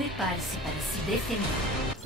Prepare-se para se defender.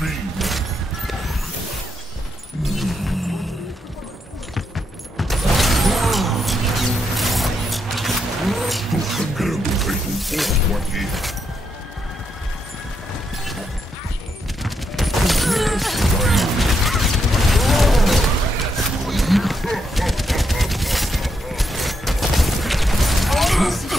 me!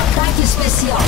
Ataque especial.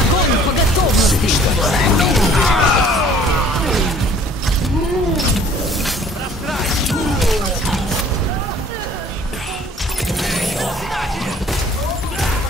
Огонь по готовности.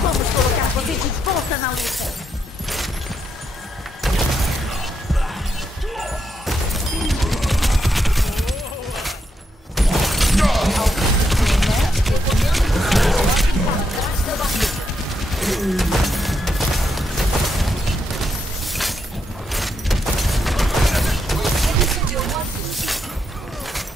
Vamos colocar você de volta na luta.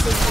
Transformai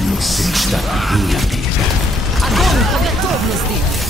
inocentes da minha vida. Agora, o retorno, Steve!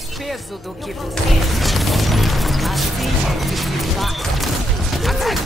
Mais peso do que você. Assim é que se faz.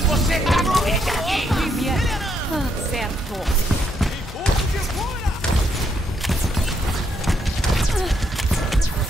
Você tá doente aqui! Vivian. Certo.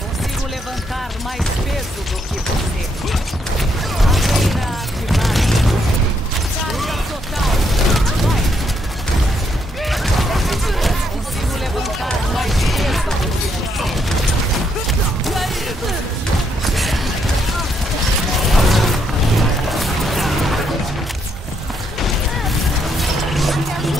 Consigo levantar mais peso do que você.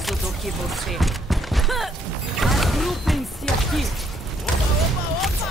Peso do que você. Agrupem-se aqui.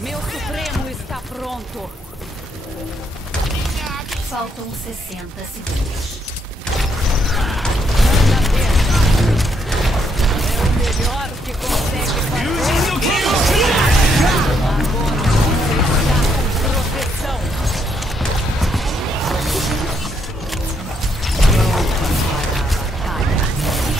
Meu Supremo está pronto. Faltam 60 segundos. Manda ver. É o melhor que consegue fazer. Agora você está com proteção.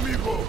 Comigo!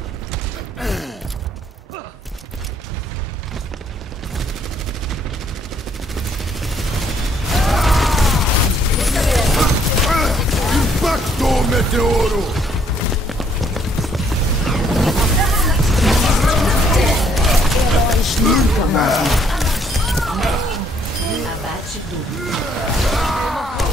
Impacto meteoro!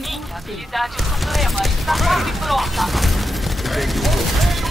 Minha habilidade suprema está quase pronta.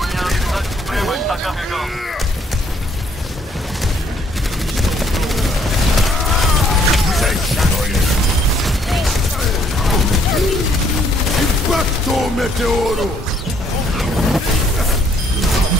Minha habilidade suprema está carregando. Impacto, meteoro!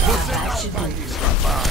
Você não vai escapar!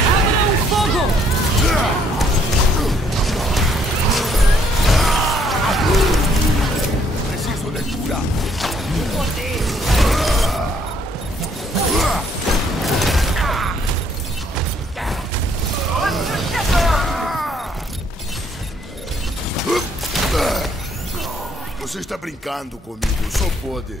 Brincando comigo, só pode.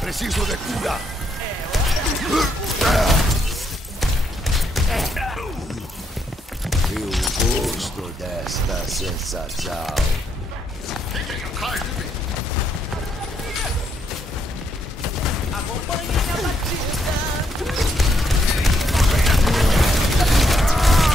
Preciso de cura. Eu gosto desta sensação.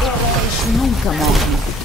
Heróis nunca morrem.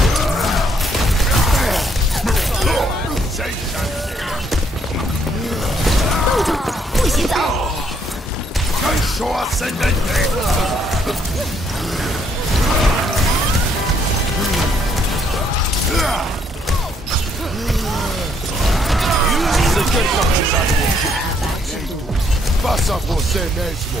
Faça você mesmo!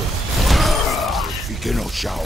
Fique no chão!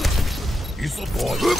Isso pode!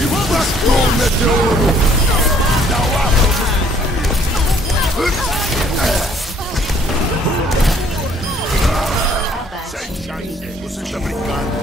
Impacto meteoro! Não há Sem chance! Você está brincando?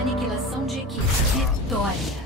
Aniquilação de equipe. Vitória.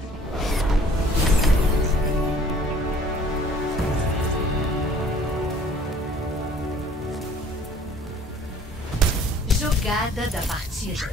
Jogada da partida.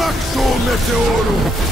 Impacto meteoro!